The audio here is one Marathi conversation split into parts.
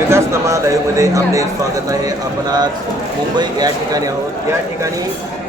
विकासनामा लाईव्हमध्ये आपले स्वागत आहे. आपण आज मुंबई या ठिकाणी आहोत. या ठिकाणी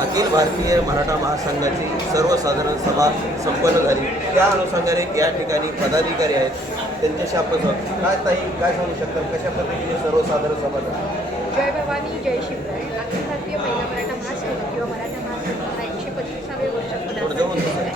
अखिल भारतीय मराठा महासंघाची सर्वसाधारण सभा संपन्न झाली. त्या अनुषंगाने या ठिकाणी पदाधिकारी आहेत. त्यांच्याशी आपण. काय ताई काय सांगू शकतात कशा पद्धतीने सर्वसाधारण सभा झाली? जय भवानी जय शिवराय. अखिल भारतीय महिला मराठा महासंघ किंवा मराठा महासंघ हा एकशे पंचवीसावे वर्ष थोडं जवळ पुढे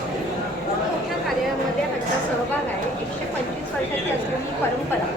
खूप मोठ्या कार्यामध्ये आमचा सहभाग आहे एकशे पंचवीस वर्षाची असलेली परंपरा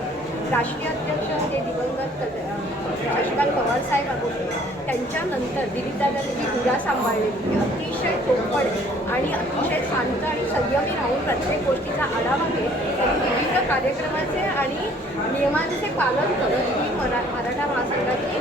राष्ट्रीय अध्यक्ष हे दिवंगत शशिकांत पवार साहेब आगोटे त्यांच्यानंतर दिलीपदादांनी दुरा धुरा सांभाळलेली अतिशय चोपडे आणि अतिशय शांत आणि संयमी राहून प्रत्येक गोष्टीचा आढावा घेत त्यांनी विविध कार्यक्रमाचे आणि नियमांचे पालन करत ही मरा मराठा महासंघाची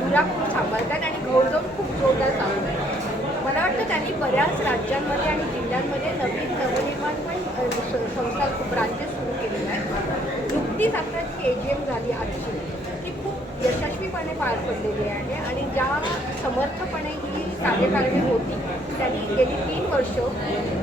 धुरा खूप सांभाळतात आणि घोडदौड खूप जोरदार चालवतात. मला वाटतं त्यांनी बऱ्याच राज्यांमध्ये आणि जिल्ह्यांमध्ये नवीन जी आजची ती खूप यशस्वीपणे पार पडलेली आहे आणि ज्या समर्थपणे ही कार्यकारिणी होती त्यांनी गेली तीन वर्ष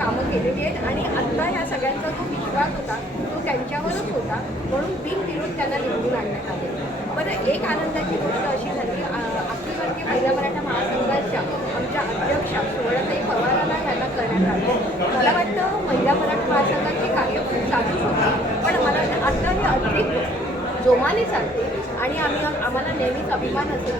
कामं केलेली आहेत आणि आत्ता ह्या सगळ्यांचा जो विश्वास होता तो त्यांच्यावरच होता. म्हणून बिनविरोध त्यांना निवडून आणण्यात आले. बरं एक आनंदाची गोष्ट अशी झाली अ, अखिल भारतीय महिला मराठा महासंघाच्या आमच्या अध्यक्षा सुवर्णताई पवारांना ह्याला करण्यात आलं मला वाटतं महिला मराठा महासंघाची कार्य खूप चालूच होती पण मला वाटतं आता हे अधिक जोमाने चालते. आणि आम्ही आम्हाला नेहमीच अभिमान असेल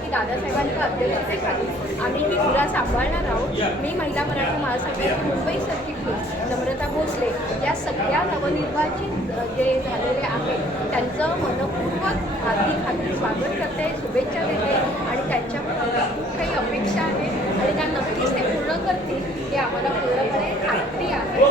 की दादासाहेबांच्या अध्यक्षतेखाली आम्ही ही मुला सांभाळणार आहोत. मी महिला मराठी महासंघाची मुंबई सर्किटली नम्रता भोसले या सगळ्या नवनिर्वाचित जे झालेले आहेत त्यांचं मनपूर्वक हाती हार्दिक स्वागत करते शुभेच्छा देते आणि त्यांच्या खूप काही अपेक्षा आहेत आणि त्या नक्कीच ते पूर्ण करतील हे आम्हाला पूर्णपणे खात्री आहे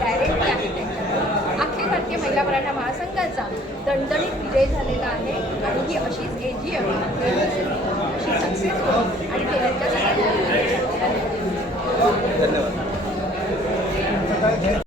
गॅरंटी आहे त्यांच्याकडून अखिल भारतीय महिला मराठा त्याचा दणदणीत विजय झालेला आहे आणि ही अशीच ए जी एम अशी सक्सेसफुल आणि ते त्यांच्या धन्यवाद.